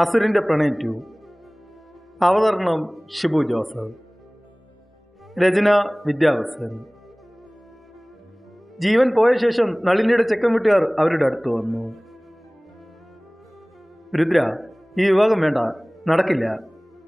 അസുരന്റെ പ്രണയിറ്റു അവതരണം ഷിബു ജോസഫ്. രചന വിദ്യാവസൻ. ജീവൻ പോയ ശേഷം നളിനിയുടെ ചെക്കൻ വീട്ടുകാർ അവരുടെ അടുത്ത് വന്നു. രുദ്ര ഈ വിവാഹം വേണ്ട നടക്കില്ല.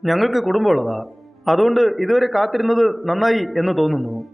ഞങ്ങൾക്ക് കുടുംബമുള്ളതാ. അതുകൊണ്ട് ഇതുവരെ കാത്തിരുന്നത് നന്നായി എന്ന് തോന്നുന്നു.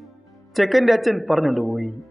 ചെക്കന്റെ അച്ഛൻ പറഞ്ഞുകൊണ്ടുപോയി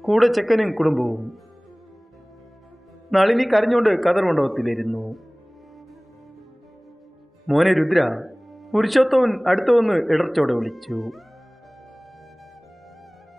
കൂടെ ചെക്കനും കുടുംബവും. നളിനി കരഞ്ഞുകൊണ്ട് കതർ മണ്ഡപത്തിലിരുന്നു. മോനെ രുദ്ര പുരുഷോത്തവൻ അടുത്തു വന്ന് ഇടർച്ചോടെ വിളിച്ചു.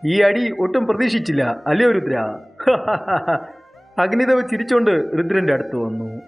ഈ അടി ഒട്ടും പ്രതീക്ഷിച്ചില്ല അല്ലയോ രുദ്ര? അഗ്നിദേവ് ചിരിച്ചോണ്ട് രുദ്രന്റെ അടുത്ത് വന്നു.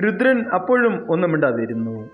രുദ്രൻ അപ്പോഴും ഒന്നും മിണ്ടാതിരുന്നു.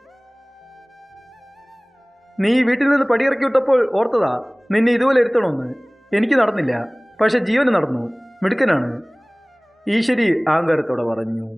നീ വീട്ടിൽ നിന്ന് പടിയിറക്കി വിട്ടപ്പോൾ ഓർത്തതാ നിന്നെ ഇതുപോലെ ഇരുത്തണമെന്ന് എനിക്ക് നടന്നില്ല പക്ഷെ ജീവന് നടന്നു മിടുക്കനാണ്. ഈശ്വരി ആങ്കാരത്തോടെ പറഞ്ഞു.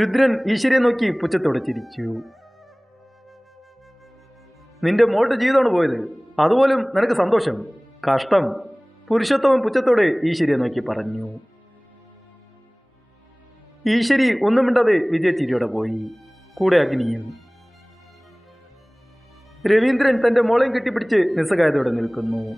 രുദ്രൻ ഈശ്വരയെ നോക്കി പുച്ഛത്തോടെ ചിരിച്ചു. നിന്റെ മോളുടെ ജീവിതമാണ് പോയത്. അതുപോലും നിനക്ക് സന്തോഷം. കഷ്ടം. പുരുഷത്വം പുച്ഛത്തോടെ ഈശ്വരിയെ നോക്കി പറഞ്ഞു. ഈശ്വരി ഒന്നും മിണ്ടാതെ വിജയച്ചിരിയോടെ പോയി. കൂടെ അഗ്നിയും. രവീന്ദ്രൻ തന്റെ മോളെയും കെട്ടിപ്പിടിച്ച് നിസ്സഹായതയോടെ നിൽക്കുന്നു.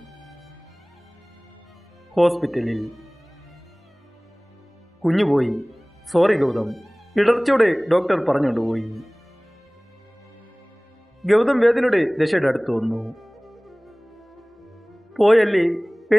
ഹോസ്പിറ്റലിൽ. കുഞ്ഞുപോയി. സോറി ഗൗതം. ഇടർച്ചയോടെ ഡോക്ടർ പറഞ്ഞുകൊണ്ടുപോയി ഗൗതം വേദനയുടെ ദശയുടെ അടുത്ത് വന്നു. പോയല്ലേ?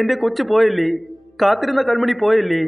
എന്റെ കൊച്ചു പോയല്ലേ? കാത്തിരുന്ന കൺമണി പോയല്ലേ?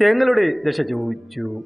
തേങ്ങളുടെ ദശ ചോദിച്ചു.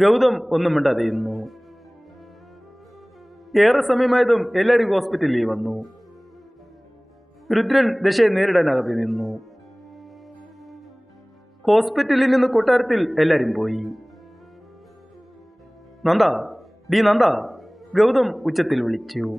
ഗൗതം ഒന്നും മിണ്ടാതെ ഇരുന്നു ഏറെ സമയമായതും എല്ലാവരും ഹോസ്പിറ്റലിൽ വന്നു. രുദ്രൻ ദശയെ നേരിടാനാകാതെ നിന്നു. ഹോസ്പിറ്റലിൽ നിന്ന് കൊട്ടാരത്തിൽ എല്ലാവരും പോയി. നന്ദ. ഡി നന്ദ ഗൗതം ഉച്ചത്തിൽ വിളിച്ചു.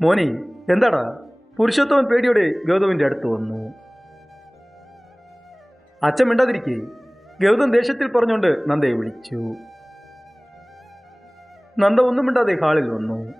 മോനെ എന്താടാ? പുരുഷോത്തമൻ പേടിയോടെ ഗൗതമിന്റെ അടുത്ത് വന്നു. അച്ഛൻ മിണ്ടാതിരിക്കേ. ഗൗതം ദേഷ്യത്തിൽ പറഞ്ഞുകൊണ്ട് നന്ദയെ വിളിച്ചു. നന്ദ ഒന്നും മിണ്ടാതെ ഹാളിൽ വന്നു.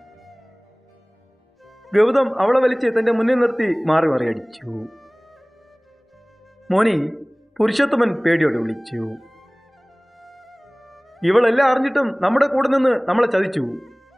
ഗൗതം അവളെ വലിച്ച് തന്റെ മുന്നിൽ നിർത്തി മാറി മാറി അടിച്ചു. മോനി പുരുഷോത്തമൻ പേടിയോടെ വിളിച്ചു. ഇവളെല്ലാം അറിഞ്ഞിട്ടും നമ്മുടെ കൂടെ നിന്ന് നമ്മളെ ചതിച്ചു.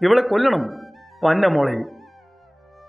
ഇവളെ കൊല്ലണം. പന്ന മോളെ.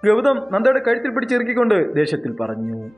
ഗൗതം നന്ദയുടെ കഴുത്തിൽ പിടിച്ചിറക്കിക്കൊണ്ട് ദേഷ്യത്തിൽ പറഞ്ഞു.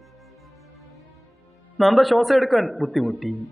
നന്ദ ശ്വാസം എടുക്കാൻ ബുദ്ധിമുട്ടി.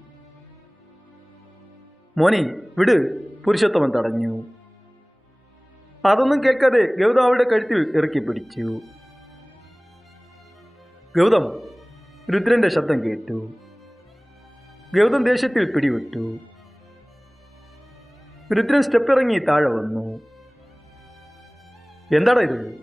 മോനി വിട് പുരുഷോത്തമൻ തടഞ്ഞു. അതൊന്നും കേൾക്കാതെ ഗൗതം അവളുടെ കഴുത്തിൽ ഇറക്കി പിടിച്ചു. ഗൗതം രുദ്രന്റെ ശബ്ദം കേട്ടു. ഗൗതം ദേഷ്യത്തിൽ പിടിവിട്ടു. രുദ്രൻ സ്റ്റെപ്പ് ഇറങ്ങി താഴെ വന്നു. എന്താടാ ഇത്?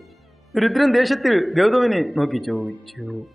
രുദ്രൻ ദേഷ്യത്തിൽ ഗൗതമിനെ നോക്കി ചോദിച്ചു.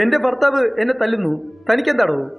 എന്റെ ഭർത്താവ് എന്നെ തല്ലുന്നു. തനിക്കെന്താടോ?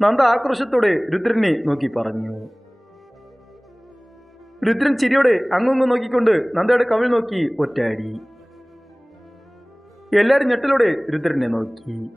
നന്ദ ആക്രോശത്തോടെ രുദ്രനെ നോക്കി പറഞ്ഞു. രുദ്രൻ ചിരിയോടെ അങ്ങുങ്ങ് നോക്കിക്കൊണ്ട് നന്ദയുടെ കവിൾ നോക്കി ഒറ്റയാടി എല്ലാരും ഞെട്ടലോടെ രുദ്രനെ നോക്കി.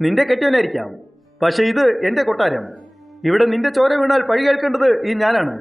നിന്റെ കെട്ടിയവനായിരിക്കാം. പക്ഷെ ഇത് എന്റെ കൊട്ടാരം. ഇവിടെ നിന്റെ ചോര വീണാൽ പഴി കേൾക്കേണ്ടത് ഈ ഞാനാണ്.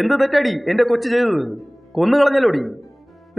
എന്ത് തെറ്റാടി എന്റെ കൊച്ചു ചെയ്തത്? കൊന്നുകളഞ്ഞലോടി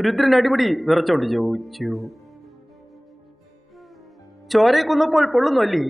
രുദ്രൻ അടിപിടി വിറച്ചോണ്ട് ചോദിച്ചു. ചോരയെ കൊന്നപ്പോൾ പൊള്ളുന്നല്ലേ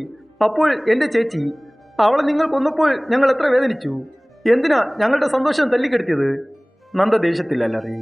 അപ്പോൾ എന്റെ ചേച്ചി അവളെ നിങ്ങൾ കൊന്നപ്പോൾ ഞങ്ങൾ എത്ര വേദനിച്ചു? എന്തിനാ ഞങ്ങളുടെ സന്തോഷം തല്ലിക്കെടുത്തിയത്? നന്ദ ദേഷ്യത്തിൽ അലറി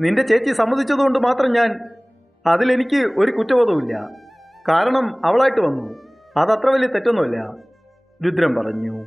നിന്റെ ചേച്ചി സമ്മതിച്ചതുകൊണ്ട് മാത്രം ഞാൻ അതിലെനിക്ക് ഒരു കുറ്റബോധവുമില്ല. കാരണം അവളായിട്ട് വന്നു. അതത്ര വലിയ തെറ്റൊന്നുമില്ല രുദ്രൻ പറഞ്ഞു.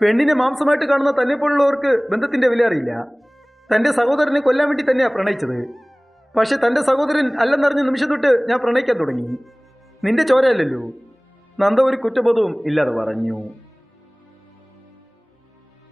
പെണ്ണിനെ മാംസമായിട്ട് കാണുന്ന തന്നെപ്പോലുള്ളവർക്ക് ബന്ധത്തിന്റെ വില അറിയില്ല. തന്റെ സഹോദരനെ കൊല്ലാൻ വേണ്ടി തന്നെയാണ് പ്രണയിച്ചത്. പക്ഷെ തന്റെ സഹോദരൻ അല്ലെന്നറിഞ്ഞ നിമിഷം തൊട്ട് ഞാൻ പ്രണയിക്കാൻ തുടങ്ങി. നിന്റെ ചോരയല്ലല്ലോ നന്ദ ഒരു കുറ്റബോധവും ഇല്ലാതെ പറഞ്ഞു.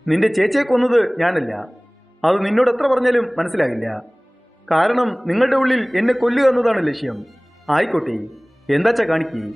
നിന്റെ ചേച്ചിയെ കൊന്നത് ഞാനല്ല. അത് നിന്നോട് എത്ര പറഞ്ഞാലും മനസ്സിലാകില്ല. കാരണം നിങ്ങളുടെ ഉള്ളിൽ എന്നെ കൊല്ലുക എന്നതാണ് ലക്ഷ്യം. ആയിക്കോട്ടെ എന്താച്ചാ കാണിക്കേ?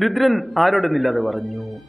രുദ്രൻ ആരോടൊന്നില്ലാതെ പറഞ്ഞു.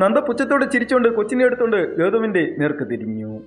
നന്ദ ചിരിച്ചുകൊണ്ട് കൊച്ചിനെ എടുത്തുകൊണ്ട് ഗൗതമിന്റെ നേർക്ക് തിരിഞ്ഞു.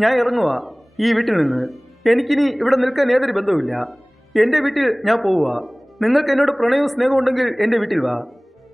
ഞാൻ ഇറങ്ങുക ഈ വീട്ടിൽ നിന്ന്. എനിക്കിനി ഇവിടെ നിൽക്കാൻ യാതൊരു ബന്ധവുമില്ല. എന്റെ വീട്ടിൽ ഞാൻ പോവുക നിങ്ങൾക്ക് എന്നോട് പ്രണയവും സ്നേഹവും ഉണ്ടെങ്കിൽ എന്റെ വീട്ടിൽ വാ.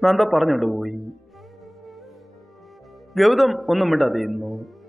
നന്ദ പറഞ്ഞുകൊണ്ട് പോയി. ഗൗതം ഒന്നും മിണ്ടാതെ ഇരുന്നു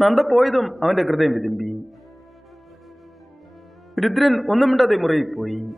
നന്ദ പോയതും അവന്റെ ഹൃദയം വിതുമ്പി. രുദ്രൻ ഒന്നും മിണ്ടാതെ മുറിയിൽ പോയി.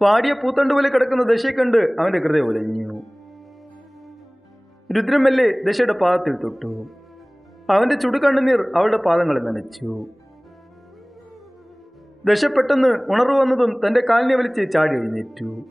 പാടിയ പൂത്തണ്ട് പോലെ കിടക്കുന്ന ദശയെ കണ്ട് അവന്റെ ഹൃദയം ഉലഞ്ഞു രുദ്രൻ മെല്ലെ ദശയുടെ പാദത്തിൽ തൊട്ടു. അവന്റെ ചുടുകണ്ണുനീർ അവളുടെ പാദങ്ങളെ നനച്ചു. ദശ പെട്ടെന്ന് ഉണർവ് വന്നതും തന്റെ കാലിനെ വലിച്ച് ചാടി എഴുന്നേറ്റു.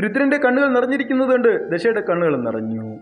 രുദ്രന്റെ കണ്ണുകൾ നിറഞ്ഞിരിക്കുന്നത് കൊണ്ട് ദശയുടെ കണ്ണുകൾ നിറഞ്ഞു.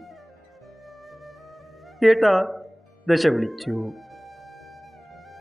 ഏട്ടാ ദശ വിളിച്ചു.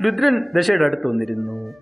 രുദ്രൻ ദശയുടെ അടുത്ത് വന്നിരുന്നു.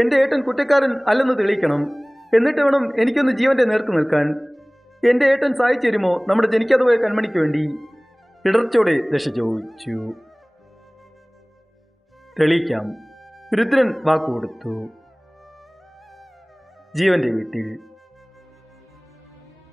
എന്റെ ഏട്ടൻ കുറ്റക്കാരൻ അല്ലെന്ന് തെളിയിക്കണം. എന്നിട്ട് വേണം എനിക്കൊന്ന് ജീവന്റെ നേർക്ക് നിൽക്കാൻ. എന്റെ ഏട്ടൻ സഹായിച്ചു തരുമോ? നമ്മുടെ ജനിക്കാതെ പോയ കൺമണിക്ക് വേണ്ടി. ഇടർച്ചോടെ ദശ ചോദിച്ചു. തെളിയിക്കാം. രുദ്രൻ വാക്കുകൊടുത്തു ജീവന്റെ വീട്ടിൽ.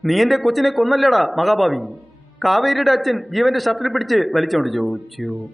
നീ എന്റെ കൊച്ചിനെ കൊന്നല്ലടാ മഹാഭാവി. കാവേരിയുടെ അച്ഛൻ ജീവന്റെ ഷർട്ടിൽ പിടിച്ച് വലിച്ചുകൊണ്ട് ചോദിച്ചു.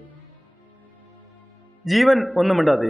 ജീവൻ ഒന്നും മിണ്ടാതെ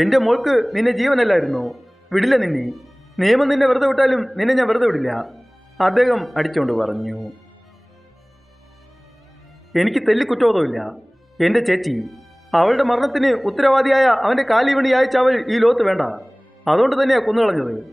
എന്റെ മോൾക്ക് നിന്നെ ജീവനല്ലായിരുന്നു. വിടില്ല നിന്നെ. നിയമം നിന്നെ വെറുതെ വിട്ടാലും നിന്നെ ഞാൻ വെറുതെ വിടില്ല. അദ്ദേഹം അടിച്ചുകൊണ്ട് പറഞ്ഞു. എനിക്ക് തെല്ലി കുറ്റബോധമില്ല എന്റെ ചേച്ചി അവളുടെ മരണത്തിന് ഉത്തരവാദിയായ അവന്റെ കാലിവണി അയച്ച അവൾ ഈ ലോകത്ത് വേണ്ട. അതുകൊണ്ട് തന്നെയാ കൊന്നുകളഞ്ഞത്.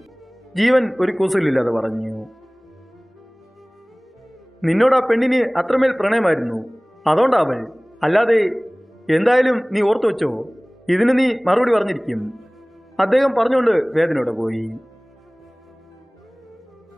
ജീവൻ ഒരു കൂസലില്ലാതെ പറഞ്ഞു. നിന്നോട് ആ പെണ്ണിന് അത്രമേൽ പ്രണയമായിരുന്നു. അതുകൊണ്ടാവൽ അല്ലാതെ എന്തായാലും നീ ഓർത്തു വെച്ചോ? ഇതിന് നീ മറുപടി പറഞ്ഞിരിക്കും. അദ്ദേഹം പറഞ്ഞുകൊണ്ട് വേദനയോടെ പോയി.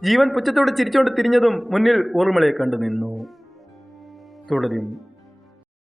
ജീവൻ പുച്ഛത്തോട് ചിരിച്ചുകൊണ്ട് തിരിഞ്ഞതും മുന്നിൽ ഓർമ്മളെ കണ്ടു നിന്നു. തുടരും.